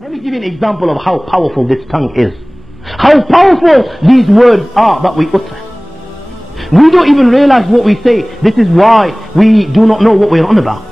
Let me give you an example of how powerful this tongue is. How powerful these words are that we utter. We don't even realize what we say. This is why we do not know what we're on about.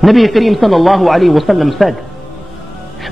Nabi Kareem sallallahu alayhi wa sallam said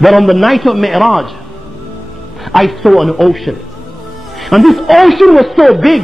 that on the night of Mi'raj, I saw an ocean. And this ocean was so big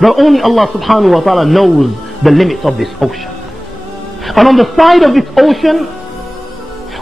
that only Allah subhanahu wa ta'ala knows the limits of this ocean. And on the side of this ocean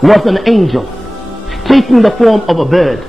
was an angel taking the form of a bird.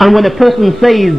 And when a person says,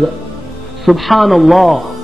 Subhanallah,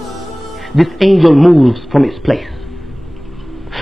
this angel moves from its place.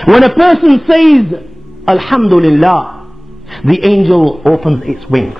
When a person says, Alhamdulillah, the angel opens its wings.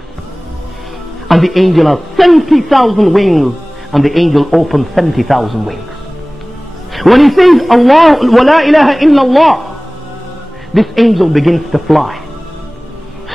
And the angel has 70,000 wings, and the angel opens 70,000 wings. When he says, Allah, wa la ilaha illallah, this angel begins to fly.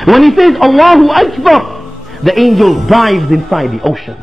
When he says Allahu Akbar, the angel dives inside the ocean.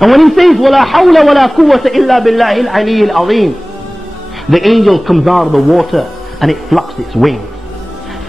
And when he says وَلَا حَوْلَ وَلَا قُوَّةَ إِلَّا بِاللَّهِ الْعَلِيِّ الْعَظِيمِ The angel comes out of the water and it flaps its wings.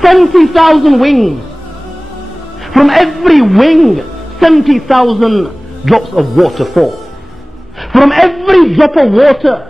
70,000 wings. From every wing, 70,000 drops of water fall. From every drop of water,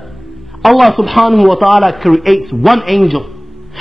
Allah subhanahu wa ta'ala creates one angel.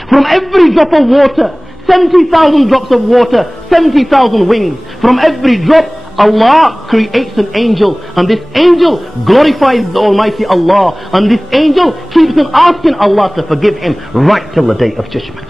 From every drop of water, 70,000 drops of water, 70,000 wings. From every drop, Allah creates an angel. And this angel glorifies the Almighty Allah. And this angel keeps on asking Allah to forgive him right till the day of judgment.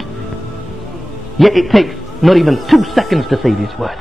Yet it takes not even two seconds to say these words.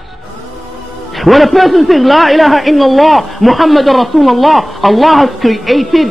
When a person says, La ilaha illallah, Muhammad Rasulullah, Allah has created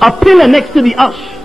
a pillar next to the arsh.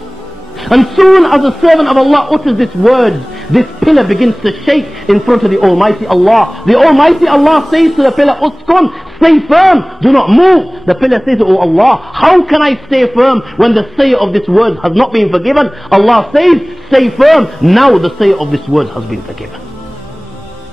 And soon as the servant of Allah utters this word, this pillar begins to shake in front of the Almighty Allah. The Almighty Allah says to the pillar, Uskun, stay firm, do not move. The pillar says, Oh Allah, how can I stay firm when the sayer of this word has not been forgiven? Allah says, stay firm. Now the sayer of this word has been forgiven.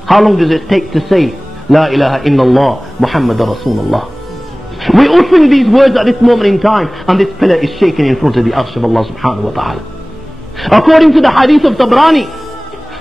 How long does it take to say, La ilaha illallah, Muhammad Rasulullah? We're uttering these words at this moment in time and this pillar is shaking in front of the arsh of Allah subhanahu wa ta'ala. According to the hadith of Tabrani,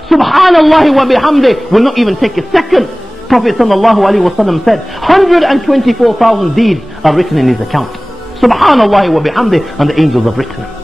Subhanallah wa bihamdi will not even take a second. Prophet sallallahu alaihi wasallam said, 124,000 deeds are written in his account. Subhanallah wa bihamdi and the angels have written them.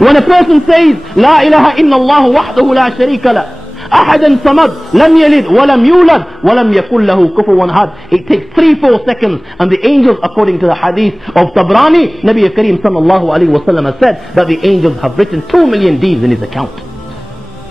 When a person says, La ilaha illallah wahdahu la sharika la, أحدا صمد لم يلد ولم يولد ولم يكن له كفوا أحد It takes 3-4 seconds and the angels according to the hadith of Tabrani Nabi Kareem sallallahu alayhi wa sallam has said that the angels have written 2 million deeds in his account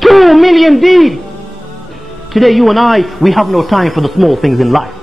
2 million deeds Today you and I we have no time for the small things in life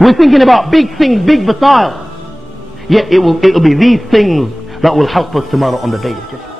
We're thinking about big things, big battles Yet it will, it will be these things that will help us tomorrow on the day of judgment